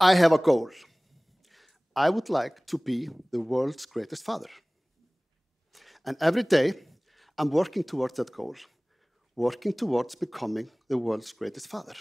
I have a goal. I would like to be the world's greatest father. And every day, I'm working towards that goal, working towards becoming the world's greatest father.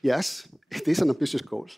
Yes, it is an ambitious goal.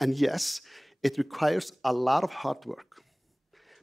And yes, it requires a lot of hard work.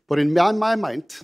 But in my, my mind,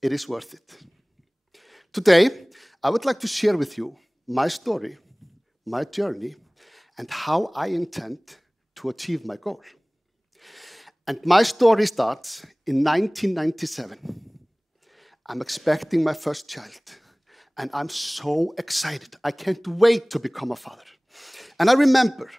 it is worth it. Today, I would like to share with you my story, my journey, and how I intend to achieve my goal. And my story starts in 1997. I'm expecting my first child, and I'm so excited. I can't wait to become a father. And I remember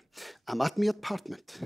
I'm at my apartment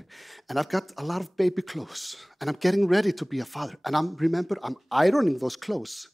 and I've got a lot of baby clothes and I'm getting ready to be a father. And I remember I'm ironing those clothes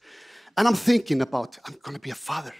and I'm thinking about I'm going to be a father.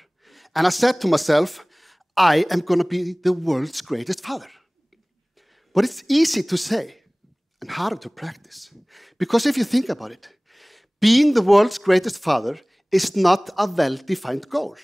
And I said to myself, I am going to be the world's greatest father. But it's easy to say and harder to practice. Because if you think about it, being the world's greatest father is not a well defined goal.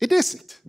It isn't.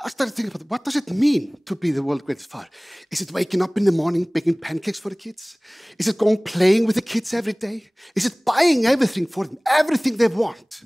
I started thinking about what does it mean to be the world's greatest father? Is it waking up in the morning baking pancakes for the kids? Is it going playing with the kids every day? Is it buying everything for them, everything they want?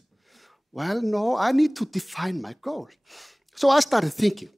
Well, no, I need to define my goal. So I started thinking,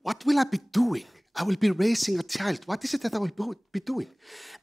what will I be doing? I will be raising a child. What is it that I will be doing?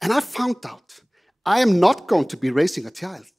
And I found out I am not going to be raising a child.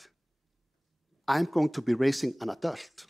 I'm going to be raising an adult.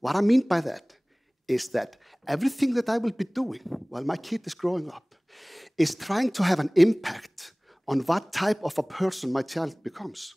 What I mean by that is that everything that I will be doing while my kid is growing up is trying to have an impact on what type of a person my child becomes.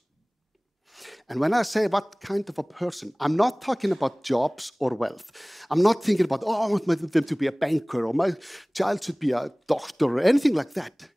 And when I say what kind of a person, I'm not talking about jobs or wealth. I'm not thinking about, oh, I want them to be a banker or my child should be a doctor or anything like that.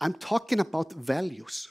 I'm talking about values.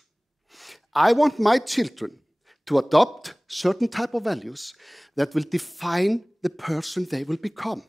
I want my children to adopt certain type of values that will define the person they will become.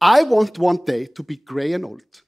I want one day to be gray and old,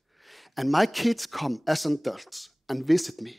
and my kids come as adults and visit me.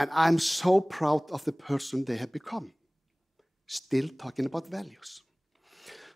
And I'm so proud of the person they have become. Still talking about values.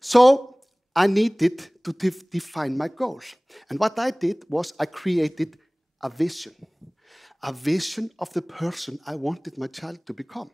So I needed to define my goals. And what I did was I created a vision, a vision of the person I wanted my child to become.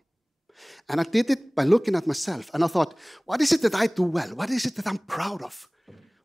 And I did it by looking at myself. And I thought, what is it that I do well? What is it that I'm proud of?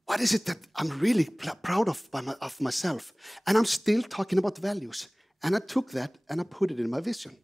What is it that I'm really proud of, my, of myself? And I'm still talking about values. And I took that and I put it in my vision.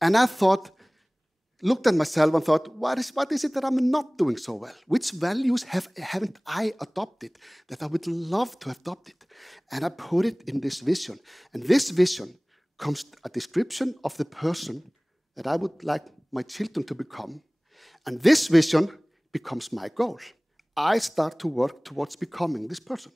And I thought, looked at myself and thought, what is, what is it that I'm not doing so well? Which values have, haven't I adopted that I would love to have adopted? And I put it in this vision. And this vision comes a description of the person that I would like my children to become. And this vision becomes my goal. I start to work towards becoming this person.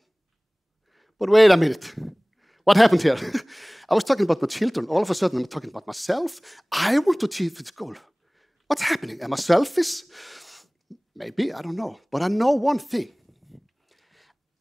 But wait a minute. What happened here? I was talking about my children. All of a sudden, I'm talking about myself. I want to achieve this goal. What's happening? Am I selfish? Maybe, I don't know. But I know one thing.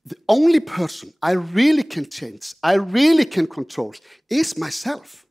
The only person I really can change, I really can control, is myself.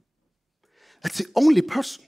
That's the only person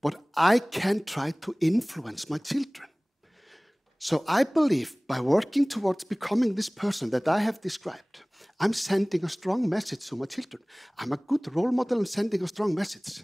but I can try to influence my children. So I believe by working towards becoming this person that I have described, I'm sending a strong message to my children. I'm a good role model and sending a strong message.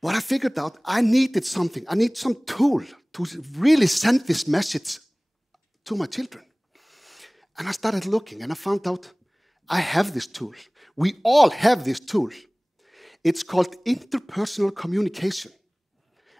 But I figured out I needed something. I need some tool to really send this message to my children. And I started looking and I found out I have this tool. We all have this tool. It's called interpersonal communication.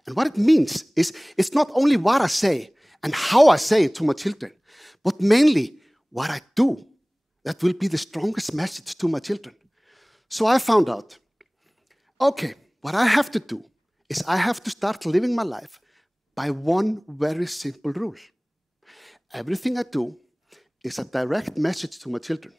And what it means is it's not only what I say and how I say it to my children, but mainly what I do that will be the strongest message to my children. So I found out okay, what I have to do is I have to start living my life by one very simple rule. Everything I do is a direct message to my children.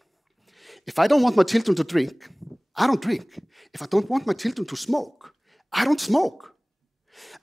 If I don't want my children to drink, I don't drink. If I don't want my children to smoke, I don't smoke.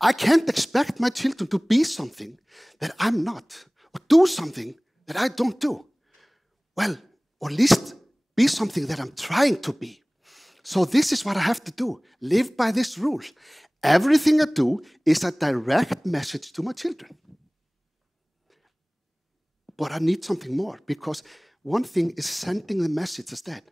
I can't expect my children to be something that I'm not, or do something that I don't do. Well, or at least be something that I'm trying to be. So, this is what I have to do live by this rule. Everything I do is a direct message to my children. But I need something more because One thing is sending the message instead.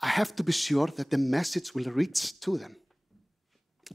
I have to be sure that the message will reach to them.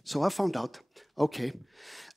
So I found out okay,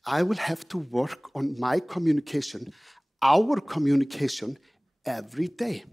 I will have to work on my communication, our communication, every day.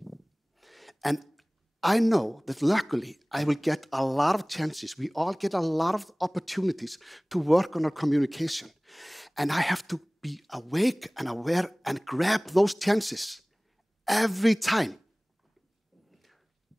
And I know that luckily I will get a lot of chances. We all get a lot of opportunities to work on our communication. And I have to be awake and aware and grab those chances every time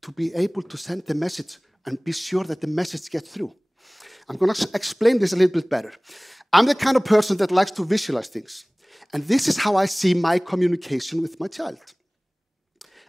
to be able to send the message and be sure that the message gets through. I'm going to explain this a little bit better. I'm the kind of person that likes to visualize things. And this is how I see my communication with my child.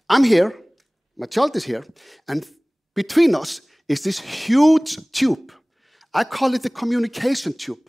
I'm here, my child is here, and between us is this huge tube. I call it the communication tube.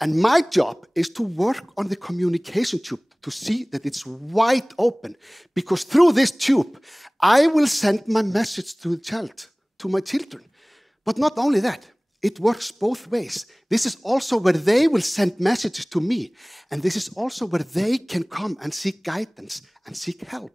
And my job is to work on the communication tube to see that it's wide open. Because through this tube, I will send my message to the child, to my children. But not only that, it works both ways. This is also where they will send messages to me. And this is also where they can come and seek guidance and seek help.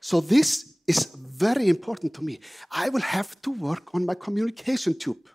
So this is very important to me. I will have to work on my communication tube.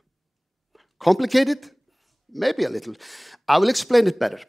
Complicated? Maybe a little. I will explain it better.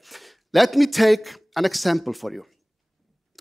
Let me take an example for you.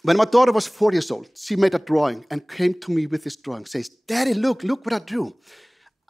When my daughter was four years old, she made a drawing and came to me with this drawing, says, Daddy, look, look what I drew.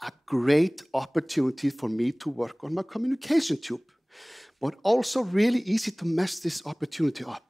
A great opportunity for me to work on my communication tube, but also really easy to mess this opportunity up.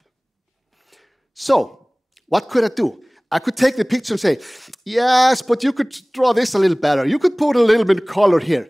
So, what could I do? I could take the picture and say, Yes, but you could draw this a little better. You could put a little bit of color here.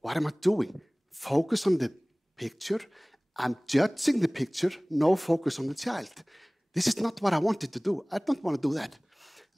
What am I doing? focus on the picture. I'm judging the picture, no focus on the child. This is not what I wanted to do. I don't want to do that.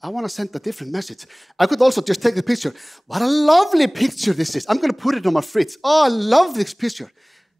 I want to send a different message. I could also just take the picture. What a lovely picture this is. I'm going to put it on my fridge. Oh, I love this picture.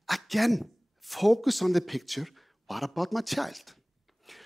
Again, focus on the picture. What about my child?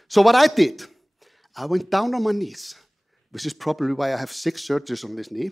So, what I did, I went down on my knees, which is probably why I have six surgeries on this knee.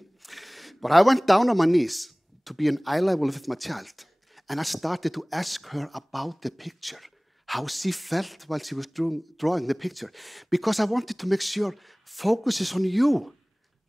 But I went down on my knees to be an eye level with my child. And I started to ask her about the picture, how she felt while she was drawing, drawing the picture. Because I wanted to make sure focus is on you,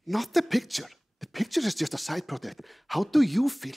not the picture. The picture is just a side project. How do you feel?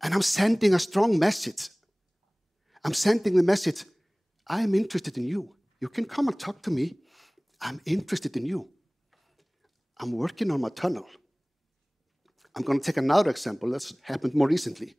And I'm sending a strong message. I'm sending the message I am interested in you. You can come and talk to me. I'm interested in you. I'm working on my tunnel. I'm going to take another example that's happened more recently.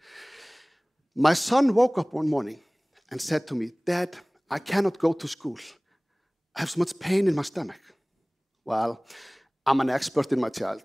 My son woke up one morning and said to me, Dad, I cannot go to school. I have so much pain in my stomach. Well, I'm an expert in my child.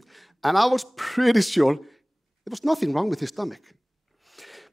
and I was pretty sure there was nothing wrong with his stomach.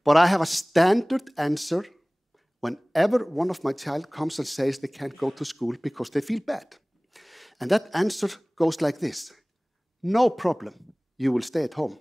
But I have a standard answer whenever one of my child comes and says they can't go to school because they feel bad. And that answer goes like this No problem you will stay at home.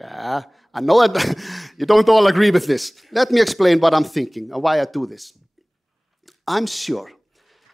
Yeah, I know that you don't all agree with this. Let me explain what I'm thinking and why I do this. I'm sure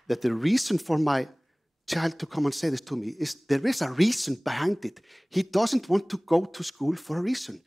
that the reason for my child to come and say this to me is there is a reason behind it. He doesn't want to go to school for a reason.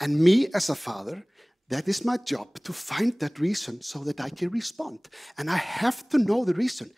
And me as a father, that is my job to find that reason so that I can respond. And I have to know the reason.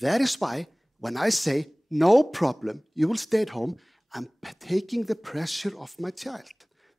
That is why when I say no problem, you will stay at home. I'm taking the pressure off my child.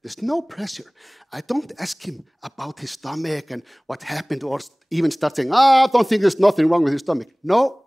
There's no pressure. I don't ask him about his stomach and what happened, or even start saying, ah, I don't think there's nothing wrong with his stomach. No,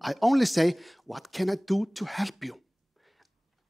I only say, what can I do to help you?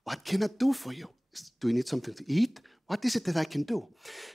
What can I do for you? Do you need something to eat? What is it that I can do?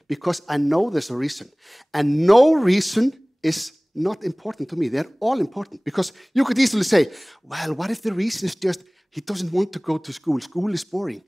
Because I know there's a reason. And no reason is not important to me. They're all important because you could easily say, well, what if the reason is just he doesn't want to go to school? School is boring.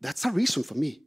That's a reason for me.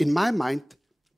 In my mind,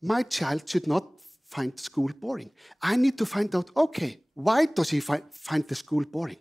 my child should not find school boring. I need to find out, okay, why does he fi find the school boring?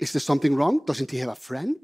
Is there something wrong? Doesn't he have a friend?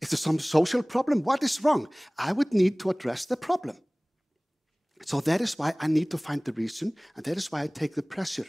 Is there some social problem? What is wrong? I would need to address the problem. So that is why I need to find the reason, and that is why I take the pressure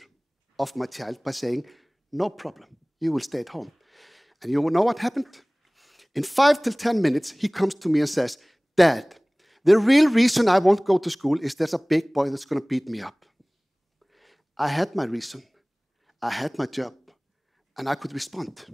of my child by saying, No problem, you will stay at home. And you know what happened? In five till 10 minutes, he comes to me and says, Dad, the real reason I won't go to school is there's a big boy that's going to beat me up. I had my reason. I had my job. and I could respond.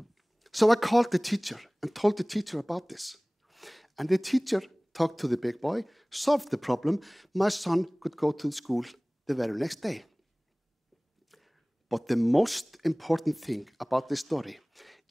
So I called the teacher and told the teacher about this. And the teacher talked to the big boy, solved the problem. My son could go to school the very next day. But the most important thing about this story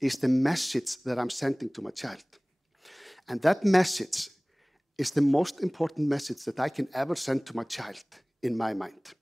is the message that I'm sending to my child. And that message is the most important message that I can ever send to my child in my mind.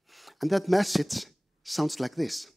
And that message sounds like this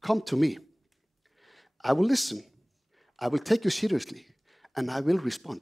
Come to me. I will listen. I will take you seriously. And I will respond.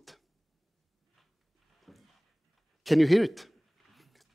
Can you hear it?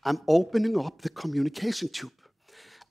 I'm opening up the communication tube.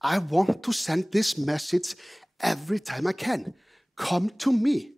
I want to send this message every time I can. Come to me.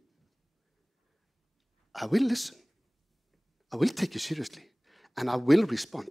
I will listen. I will take you seriously. And I will respond.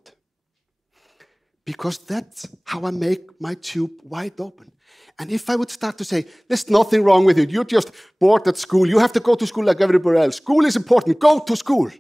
Because that's how I make my tube wide open. And if I would start to say, there's nothing wrong with you, you're just bored at school, you have to go to school like everybody else, school is important, go to school.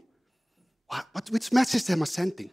What, what, which message am I sending?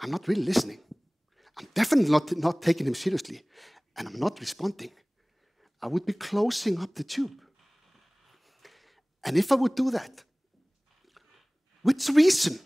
I'm not really listening. I'm definitely not, not taking him seriously, and I'm not responding. I would be closing up the tube. And if I would do that, which reason,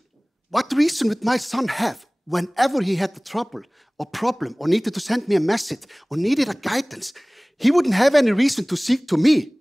what reason would my son have whenever he had the trouble or problem or needed to send me a message or needed a guidance? He wouldn't have any reason to seek to me.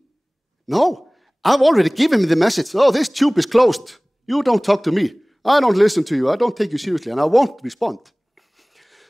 No, I've already given him the message. Oh, this tube is closed. You don't talk to me. I don't listen to you. I don't take you seriously, and I won't respond.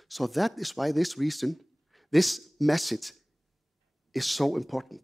So that is why this reason, this message is so important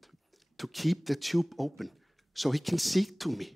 to keep the tube open so he can seek to me.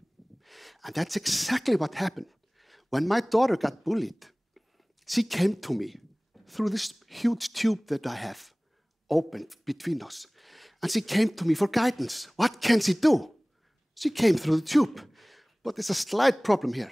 And that's exactly what happened. When my daughter got bullied, she came to me through this huge tube that I have opened between us. And she came to me for guidance. What can she do? She came through the tube. But there's a slight problem here.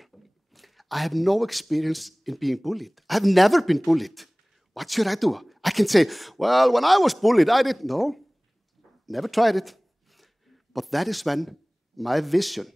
I have no experience in being bullied. I've never been bullied. What should I do? I can say, well, when I was bullied, I didn't. No, never tried it. But that is when my vision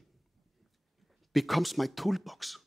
becomes my toolbox.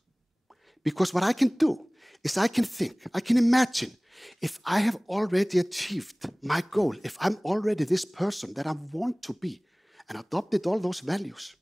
Because what I can do is I can think, I can imagine if I have already achieved my goal, if I'm already this person that I want to be and adopted all those values,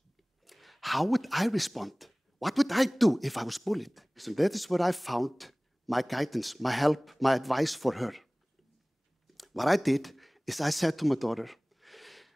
how would I respond? What would I do if I was bullied? So that is where I found my guidance, my help, my advice for her. What I did is I said to my daughter,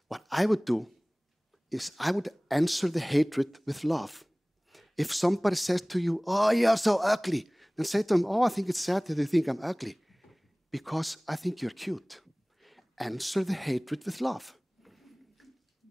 what I would do is I would answer the hatred with love. If somebody says to you, Oh, you're so ugly, then say to them, Oh, I think it's sad that you think I'm ugly because I think you're cute. Answer the hatred with love.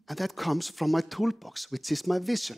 And that comes from my toolbox, which is my vision.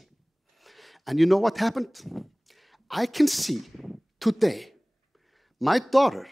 And you know what happened? I can see today my daughter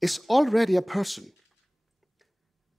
is already a person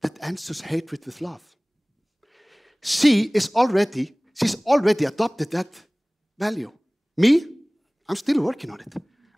that answers hatred with love. She is already, she's already adopted that value. Me, I'm still working on it.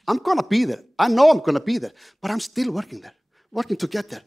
I'm gonna be there. I know I'm gonna be there, but I'm still working there, working to get there.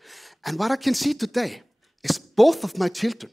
And what I can see today is both of my children,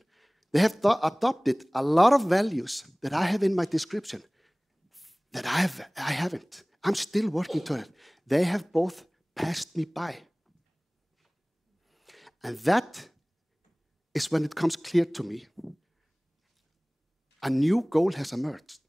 they have adopted a lot of values that I have in my description that I, have, I haven't. I'm still working toward it. They have both passed me by. And that is when it comes clear to me a new goal has emerged.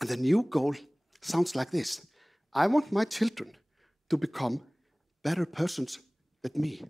And the new goal sounds like this I want my children to become better persons than me.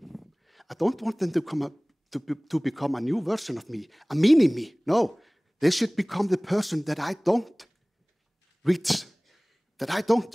I don't want them to, come up, to, be, to become a new version of me, a mini me. No, they should become the person that I don't reach, that I don't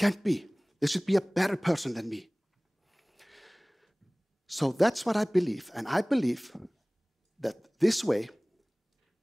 can't be. They should be a better person than me. So that's what I believe. And I believe that this way,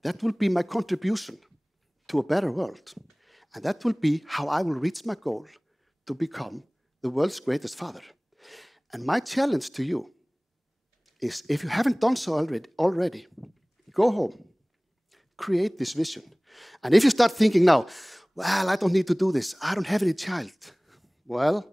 that will be my contribution to a better world. And that will be how I will reach my goal to become the world's greatest father. And my challenge to you is if you haven't done so already, already go home, create this vision. And if you start thinking now, well, I don't need to do this, I don't have any child. Well,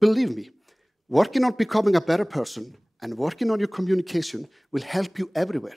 believe me, working on becoming a better person and working on your communication will help you everywhere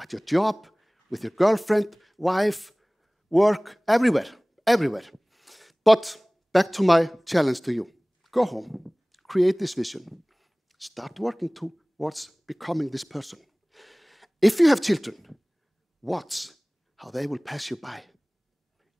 at your job, with your girlfriend, wife, work, everywhere, everywhere. But back to my challenge to you go home, create this vision, start working what's becoming this person. If you have children, watch how they will pass you by.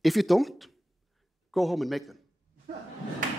If you don't, go home and make them.